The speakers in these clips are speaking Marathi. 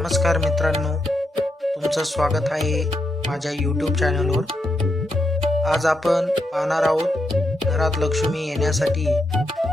नमस्कार मित्रांनो. तुमचं स्वागत आहे माझ्या यूट्यूब चॅनलवर आज आपण पाहणार आहोत घरात लक्ष्मी येण्यासाठी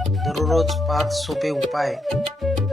दररोज पाच सोपे उपाय.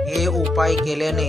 हे उपाय केल्याने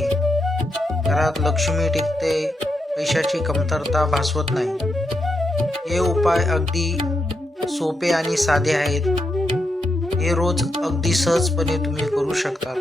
घरात लक्ष्मी टिकते पैशाची कमतरता भासवत नाही. हे उपाय अगदी सोपे आणि साधे आहेत. हे रोज अगदी सहजपणे तुम्ही करू शकता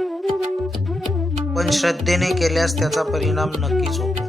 पण श्रद्धेने केल्यास त्याचा परिणाम नक्कीच होतो.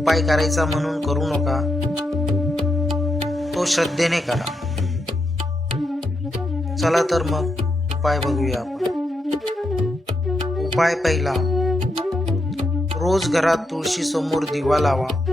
उपाय करायचा म्हणून करू नका. तो श्रद्धेने करा. चला तर मग उपाय बघूया आपण. उपाय पहिला. रोज घरात तुळशी समोर दिवा लावा.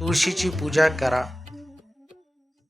तुळशीची पूजा करा.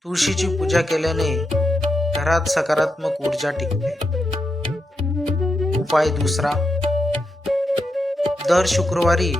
तुळशीची पूजा केल्याने घरात सकारात्मक ऊर्जा टिकते. उपाय दुसरा. दर शुक्रवारी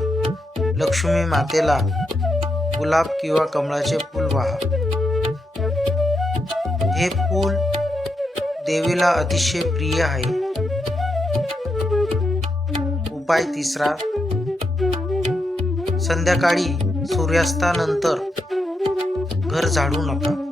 लक्ष्मी मातेला गुलाब किंवा कमळाचे फूल वाहा. हे फूल देवीला अतिशय प्रिय आहे. उपाय तिसरा. संध्याकाळी सूर्यास्तानंतर घर झाडू नका.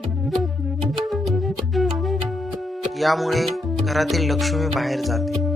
यामुळे घरातील लक्ष्मी बाहेर जाते.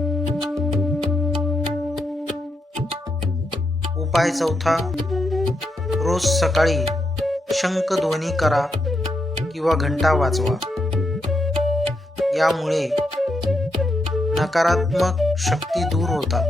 उपाय चौथा रोज सकाळी शंख ध्वनी करा किंवा घंटा वाजवा. यामुळे नकारात्मक शक्ती दूर होतात.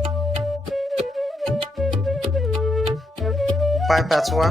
उपाय पाचवा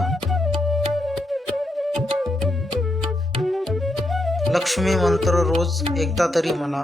लक्ष्मी मंत्र रोज एकदा तरी म्हणा.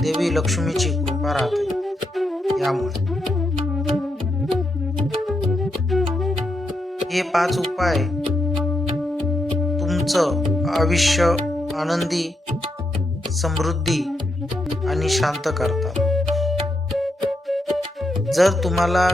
देवी लक्ष्मीची कृपा राहते. यामुळे. हे पाच उपाय तुमचं आयुष्य आनंदी समृद्धी आणि शांत करतात. जर तुम्हाला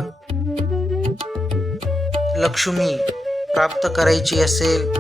लक्ष्मी प्राप्त करायची असेल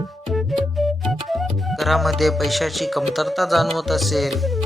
घरामध्ये पैशाची कमतरता जाणवत असेल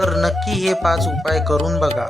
तर नक्की हे पाच उपाय करून बघा.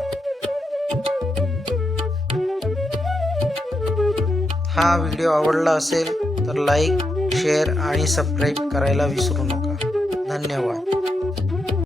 हा व्हिडिओ आवडला असेल तर लाईक शेअर आणि सबस्क्राईब करायला विसरू नका. धन्यवाद.